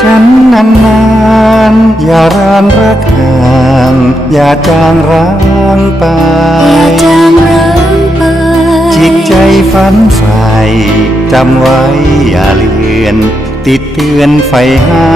ฉันนานๆอย่ารานรักห่างอย่าจางร้างไปอย่าจางร้างไป จิตใจฝันใฝ่จำไว้อย่าเลือน ติดเตือนไฟหา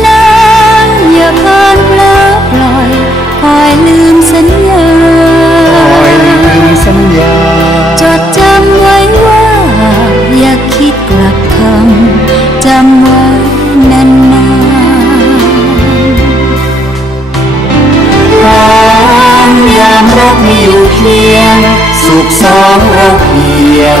ามรักมีอยู่เพียง สุขสองเราเพียง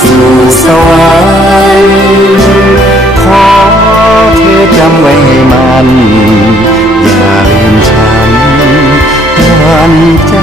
สู่สวรรค์ขอเธอจำไว้ให้มัน อย่าลืมฉันวันใจ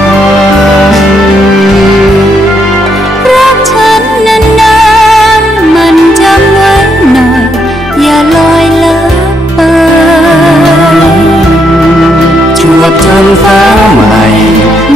บจนฟ้าใหม่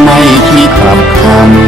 ไม่คิดกลับค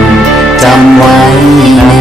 ำจำไว้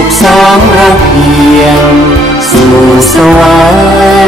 ขสองเราเพียง สู่สวร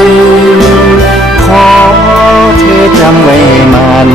รค์ขอเธอจำไว้มัน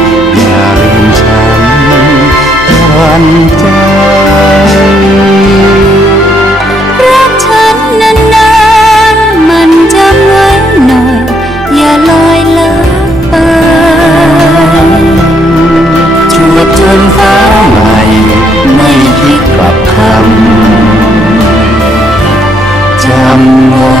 Namo